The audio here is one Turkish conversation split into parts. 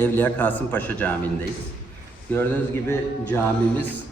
Evliya Kasım Paşa Camii'ndeyiz. Gördüğünüz gibi camimiz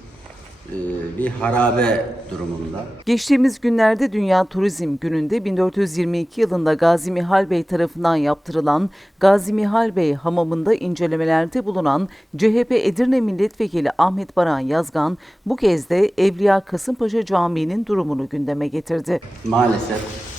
e, bir harabe durumunda. Geçtiğimiz günlerde Dünya Turizm Günü'nde 1422 yılında Gazi Mihal Bey tarafından yaptırılan Gazi Mihal Bey hamamında incelemelerde bulunan CHP Edirne Milletvekili Ahmet Baran Yazgan bu kez de Evliya Kasımpaşa Camii'nin durumunu gündeme getirdi. Maalesef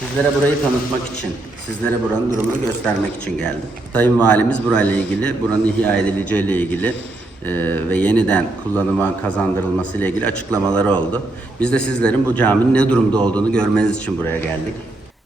sizlere burayı tanıtmak için, sizlere buranın durumunu göstermek için geldim. Sayın Valimiz burayla ilgili, buranın ihya edileceğiyle ilgili e, ve yeniden kullanıma kazandırılması ile ilgili açıklamaları oldu. Biz de sizlerin bu caminin ne durumda olduğunu görmeniz için buraya geldik.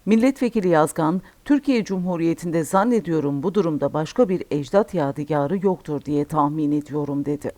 Milletvekili Yazgan, Türkiye Cumhuriyeti'nde zannediyorum bu durumda başka bir ecdat yadigarı yoktur diye tahmin ediyorum dedi.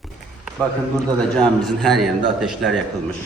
Bakın burada da camimizin her yerinde ateşler yakılmış.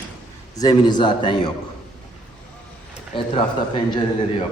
Zemini zaten yok. Etrafta pencereleri yok.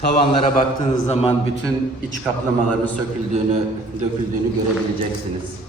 Tavanlara baktığınız zaman bütün iç kaplamaların söküldüğünü, döküldüğünü görebileceksiniz.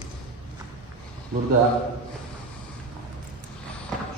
Burada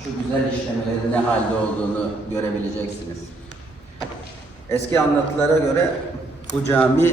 şu güzel işlemelerin ne halde olduğunu görebileceksiniz. Eski anlatılara göre bu cami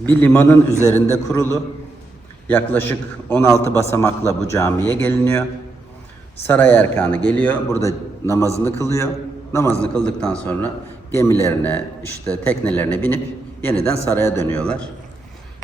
bir limanın üzerinde kurulu. Yaklaşık 16 basamakla bu camiye geliniyor. Saray erkanı geliyor, burada namazını kılıyor. Namazını kıldıktan sonra gemilerine, işte teknelerine binip yeniden saraya dönüyorlar.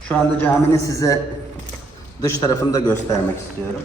Şu anda caminin size dış tarafını da göstermek istiyorum.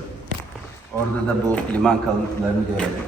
Orada da bu liman kalıntılarını görelim.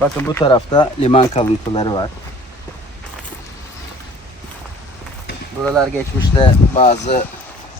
Bakın bu tarafta liman kalıntıları var. Buralar geçmişte bazı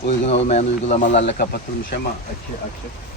uygun olmayan uygulamalarla kapatılmış ama açı açık.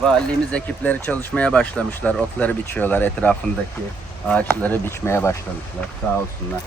Valiliğimiz ekipleri çalışmaya başlamışlar. Otları biçiyorlar. Etrafındaki ağaçları biçmeye başlamışlar. Sağ olsunlar.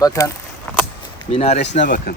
Bakın minaresine bakın.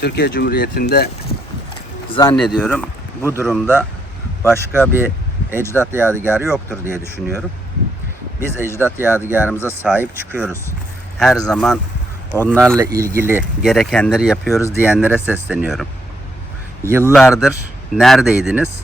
Türkiye Cumhuriyeti'nde zannediyorum bu durumda başka bir ecdat yadigarı yoktur diye düşünüyorum. Biz ecdat yadigarımıza sahip çıkıyoruz. Her zaman onlarla ilgili gerekenleri yapıyoruz diyenlere sesleniyorum. Yıllardır neredeydiniz?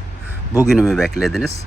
Bugünü mü beklediniz?